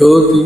যদি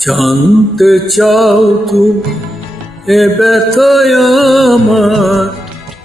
জানতে চাও তুমি এ ব্যথায় আমার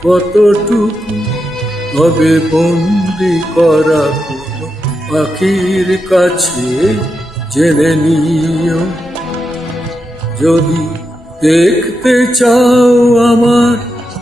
কতটুকু হবে বন্দি করা পাখির কাছে জেনে নিও। যদি দেখতে চাও আমার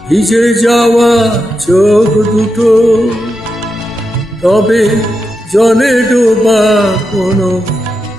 ভিজে যাওয়া চোখ দুটো, তবে জলে ডোবা কোনো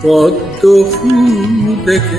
পদ্ম ফুল দেখে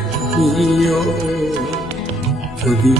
যদি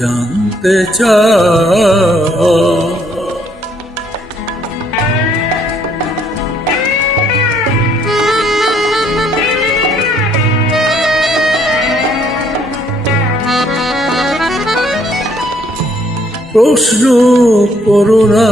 জানতে চাও। প্রশ্ন করো না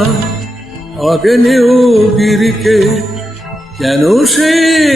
আগে নেও বীরকে কেন সে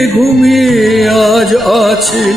ঘুমিয়ে আজ আছে?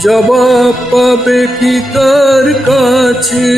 জবাব পাবে কি তার কাছে?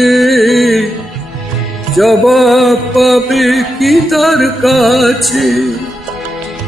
জবাব পাবে কি তার কাছে?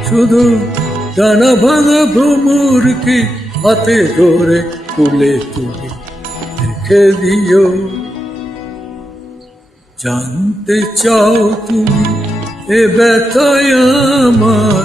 শুধু ডানা ভাঙা ভ্রমরকে হাতে ধরে তুলে তুলে রেখে দিও। জানতে চাও তুমি এ ব্যথায় আমার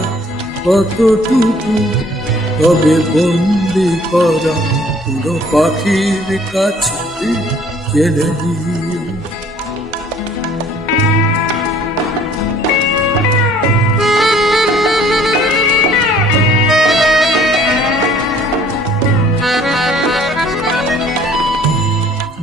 কতটুকু? তবে বন্দি করা পুরো পাখির কাছে জেনে নিও।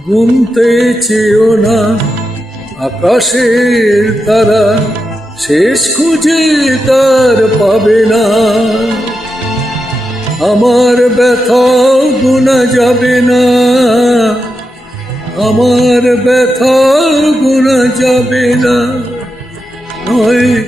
ঘুমতে চেয়েও না আকাশের তারা। শেষ খুঁজে তার পাবে না। আমার ব্যথাও গুণা যাবে না। আমার ব্যথাও গুণা যাবে না। নয়,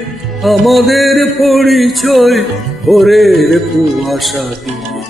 আমাদের পরিচয় ভোরের কুয়াশা দিয়ে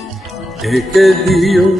ঢেকে দিও।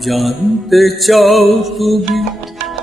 জানতে চাও তুমি,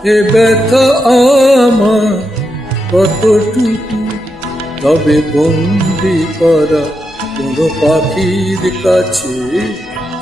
এ ব্যথা আমার কতটুকু? তবে বন্দি করা কোনো পাখির কাছে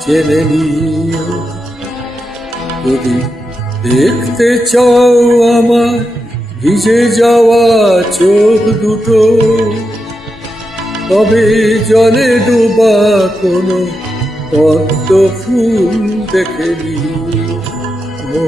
জেনে নিও। যদি দেখতে চাও আমার ভিজে যাওয়া চোখ দুটো। তবে জলে ডোবা কোনো পদ্ম ফুল দেখে ও,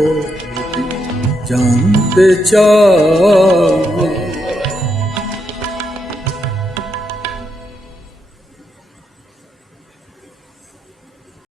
জানতে চাও।